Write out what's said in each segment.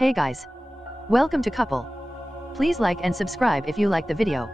Hey guys. Welcome to Cupple. Please like and subscribe if you like the video.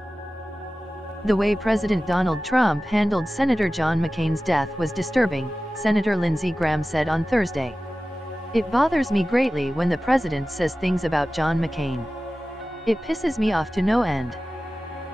The way President Donald Trump handled Senator John McCain's death was disturbing, Senator Lindsey Graham said on Thursday. It bothers me greatly when the president says things about John McCain. It pisses me off to no end.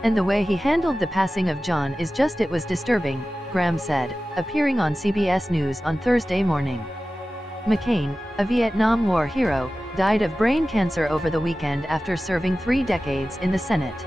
And the way he handled the passing of John is just it was disturbing, Graham said, appearing on CBS News on Thursday morning. McCain, a Vietnam War hero, died of brain cancer over the weekend after serving three decades in the Senate.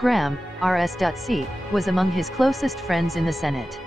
Graham, RS.C., was among his closest friends in the Senate.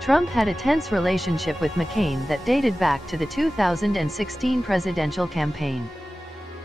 Trump had a tense relationship with McCain that dated back to the 2016 presidential campaign.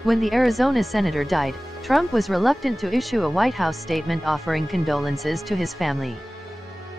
When the Arizona senator died, Trump was reluctant to issue a White House statement offering condolences to his family.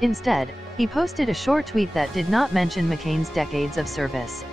Instead, he posted a short tweet that did not mention McCain's decades of service.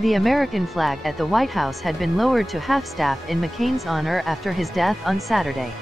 The American flag at the White House had been lowered to half-staff in McCain's honor after his death on Saturday.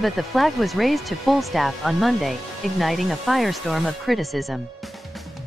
But the flag was raised to full staff on Monday, igniting a firestorm of criticism.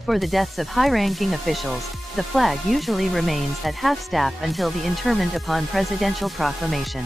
For the deaths of high-ranking officials, the flag usually remains at half-staff until the interment upon presidential proclamation.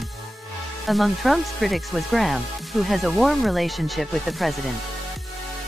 Among Trump's critics was Graham, who has a warm relationship with the president.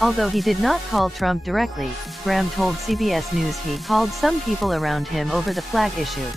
Although he did not call Trump directly, Graham told CBS News he called some people around him over the flag issue.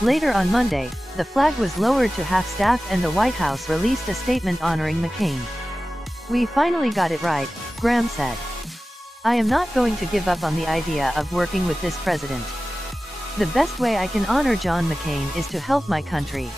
Later on Monday, the flag was lowered to half-staff and the White House released a statement honoring McCain. We finally got it right, Graham said. I am not going to give up on the idea of working with this president. The best way I can honor John McCain is to help my country.